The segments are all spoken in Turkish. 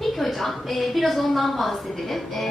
Peki hocam, e, biraz ondan bahsedelim. E,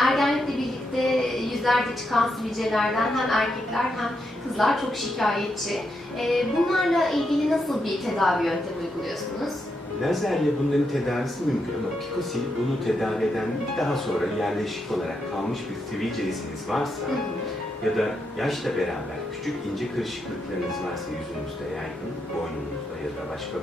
ergenlikle birlikte yüzlerde çıkan sivilcelerden hem erkekler hem kızlar çok şikayetçi. E, bunlarla ilgili nasıl bir tedavi yöntemi uyguluyorsunuz? Lazerle bunların tedavisi mümkün ama Picosil bunu tedavi eden daha sonra yerleşik olarak kalmış bir sivilce iziniz varsa Hı hı. ya da yaşla beraber küçük ince kırışıklıklarınız varsa yüzünüzde yaygın, boynunuzda ya da başka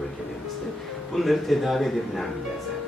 bölgelerinizde bunları tedavi edebilen bir lazer.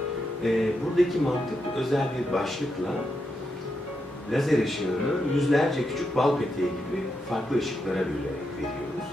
Ee, buradaki mantık özel bir başlıkla lazer ışığını yüzlerce küçük bal peteği gibi farklı ışıklara bölerek veriyoruz.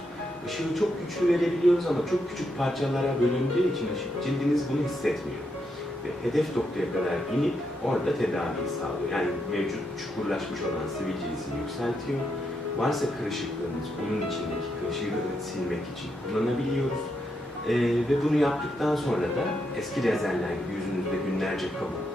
Işığı çok güçlü verebiliyoruz ama çok küçük parçalara bölündüğü için ışık cildiniz bunu hissetmiyor. Ve hedef noktaya kadar inip orada tedaviyi sağlıyor. Yani mevcut çukurlaşmış olan sivilce izini yükseltiyor. Varsa kırışıklığınız onun içindeki kırışıklığı silmek için kullanabiliyoruz. Ee, ve bunu yaptıktan sonra da eski lazerler gibi yüzünüzde günlerce kabuk,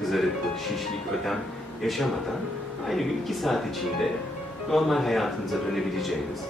kızarıklık, şişlik, ödem yaşamadan aynı gün 2 saat içinde normal hayatınıza dönebileceğiniz,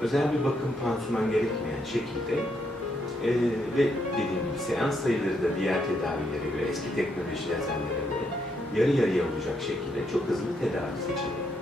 özel bir bakım pansuman gerekmeyen şekilde e, ve dediğim gibi seans sayıları da diğer tedavilere göre, eski teknoloji lazerlere göre yarı yarıya olacak şekilde çok hızlı tedavi seçeneği.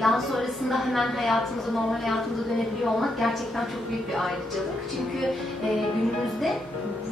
Daha sonrasında hemen hayatımıza, normal hayatımıza dönebiliyor olmak gerçekten çok büyük bir ayrıcalık. Çünkü e, günümüzde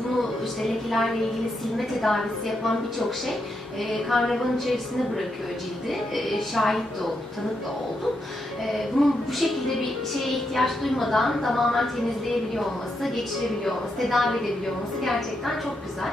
bunu işte lekelerle ilgili silme tedavisi yapan birçok şey e, kan içerisine bırakıyor cildi. E, şahit de oldu, tanık da oldu. E, bunun bu şekilde bir şeye ihtiyaç duymadan tamamen temizleyebiliyor olması, geçirebiliyor olması, tedavi edebiliyor olması gerçekten çok güzel.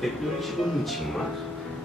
Teknoloji bunun için var.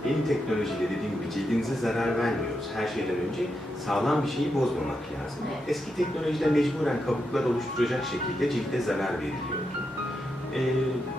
Yeni teknolojiyle dediğim gibi cildinize zarar vermiyoruz. Her şeyden önce sağlam bir şeyi bozmamak lazım. Evet. Eski teknolojide mecburen kabuklar oluşturacak şekilde cilde zarar veriliyordu. Ee,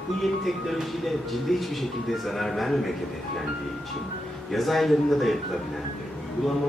bu yeni teknolojiyle cilde hiçbir şekilde zarar vermemek hedeflendiği için yaz aylarında da yapılabilen bir uygulama.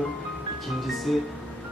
İkincisi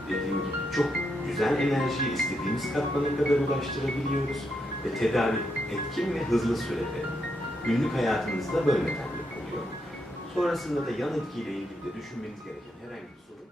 dediğim gibi çok güzel enerjiyi istediğimiz katmana kadar ulaştırabiliyoruz ve tedavi etkin ve hızlı sürede günlük hayatınızda bölmeden yapılıyor. Sonrasında da yan etkiyle ilgili de düşünmeniz gereken herhangi bir sorun